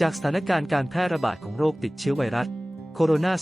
จากสถานการณ์การแพร่ระบาดของโรคติดเชื้อไวรัสโคโรนา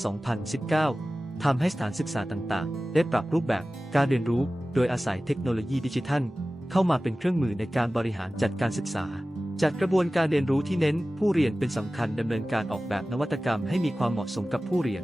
2019 ทำให้สถานศึกษาต่างๆ ได้ปรับรูปแบบการเรียนรู้โดยอาศัยเทคโนโลยีดิจิทัล เข้ามาเป็นเครื่องมือในการบริหารจัดการศึกษา จัดกระบวนการเรียนรู้ที่เน้นผู้เรียนเป็นสำคัญดำเนินการออกแบบนวัตกรรมให้มีความเหมาะสมกับผู้เรียน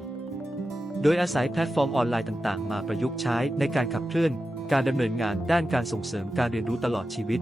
โดยอาศัยแพลตฟอร์มออนไลน์ต่างๆ มาประยุกต์ใช้ในการขับเคลื่อน การดำเนินงานด้านการส่งเสริมการเรียนรู้ตลอดชีวิต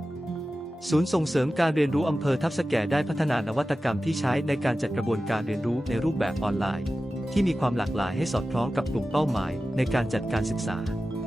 ศูนย์ส่งเสริมการเรียนรู้อำเภอทับสแก่ได้พัฒนานวัตกรรมที่ใช้ในการจัดกระบวนการเรียนรู้ในรูปแบบออนไลน์ ที่มีความหลากหลายให้สอดคล้องกับกลุ่มเป้าหมายในการจัดการศึกษา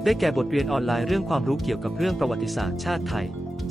ได้แก่บทเรียนออนไลน์เรื่องความรู้เกี่ยวกับเรื่องประวัติศาสตร์ชาติไทย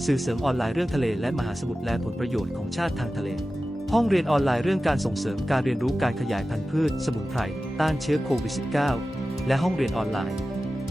สื่อเสริมออนไลน์เรื่องทะเลและมหาสมุทรและผลประโยชน์ของชาติทางทะเล ห้องเรียนออนไลน์เรื่องการส่งเสริมการเรียนรู้การขยายพันธุ์พืช สมุนไพรต้านเชื้อโควิด -19 และห้องเรียนออนไลน์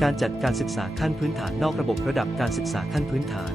การจัดการศึกษาขั้นพื้นฐานนอกระบบระดับการศึกษาขั้นพื้นฐาน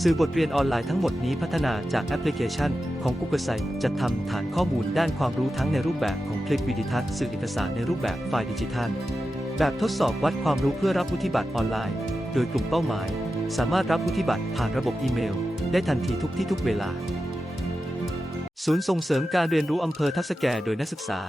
สื่อบทเรียนออนไลน์ทั้งหมดนี้พัฒนาจากแอปพลิเคชันของ Google Site จัดทำฐานข้อมูลด้านความรู้ทั้งในรูปแบบของคลิปวิดีทัศน์สื่อเอกสารในรูปแบบไฟล์ดิจิทัล แบบทดสอบวัดความรู้เพื่อรับวุฒิบัตรออนไลน์ โดยกลุ่มเป้าหมาย สามารถรับวุฒิบัตรผ่านระบบอีเมล ได้ทันทีทุกที่ทุกเวลา ศูนย์ส่งเสริมการเรียนรู้อำเภอทับสแกโดยนักศึกษา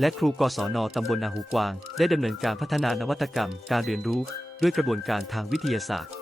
และครูกศนตำบลนาหูกวาง ได้ดำเนินการพัฒนานวัตกรรม การเรียนรู้ ด้วยกระบวนการทางวิทยาศาสตร์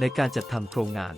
ในการจัดทำโครงงาน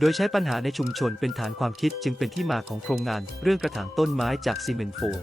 โดยใช้ปัญหาในชุมชนเป็นฐานความคิดจึงเป็นที่มาของโครงงานเรื่องกระถางต้นไม้จากซีเมนต์โฟม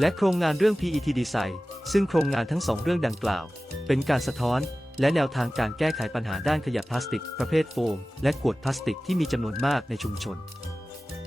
และโครงงานเรื่อง PET Design ซึ่งโครงงานทั้งสองเรื่องดังกล่าว เป็นการสะท้อน และแนวทางการแก้ไขปัญหาด้านขยะพลาสติก ประเภทโฟม และขวดพลาสติกที่มีจำนวนมากในชุมชน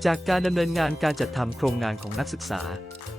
จากการดำเนินงานการจัดทำโครงงานของนักศึกษา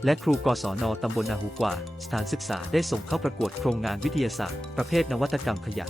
และครูกศนตำบลนาหูกว่า สถานศึกษาได้ส่งเข้าประกวดโครงงานวิทยาศาสตร์ ประเภทนวัตกรรมขยะ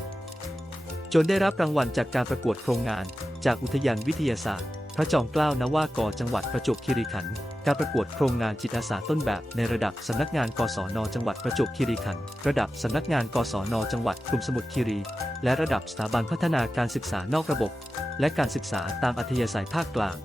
จนได้รับรางวัลจากการประกวดโครงงาน จากอุทยานวิทยาศาสตร์ พระจอมเกล้านวากอจังหวัดประจวบคีรีขันธ์การประกวดโครงงานจิตอาสาต้นแบบในระดับสำนักงานกศน จังหวัดประจวบคีรีขันธ์ระดับสำนักงานกศน จังหวัดกลุ่มสมุทรคีรี และระดับสถาบันพัฒนาการศึกษานอกระบบ และการศึกษาตามอัธยาศัยภาคกลาง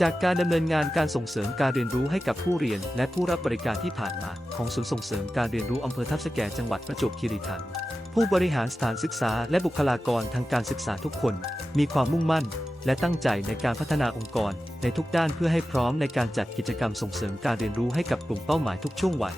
จากการดำเนินงานการส่งเสริมการเรียนรู้ให้กับผู้เรียน และผู้รับบริการที่ผ่านมา ของศูนย์ส่งเสริมการเรียนรู้อำเภอทับสแกจังหวัดประจวบคีรีขันธ์ ผู้บริหารสถานศึกษาและบุคลากรทางการศึกษาทุกคน มีความมุ่งมั่น และตั้งใจในการพัฒนาองค์กร ในทุกด้านเพื่อให้พร้อมในการจัดกิจกรรมส่งเสริมการเรียนรู้ให้กับกลุ่มเป้าหมายทุกช่วงวัย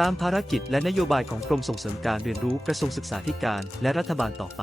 ตามภารกิจและนโยบายของกรมส่งเสริมการเรียนรู้กระทรวงศึกษาธิการ และรัฐบาลต่อไป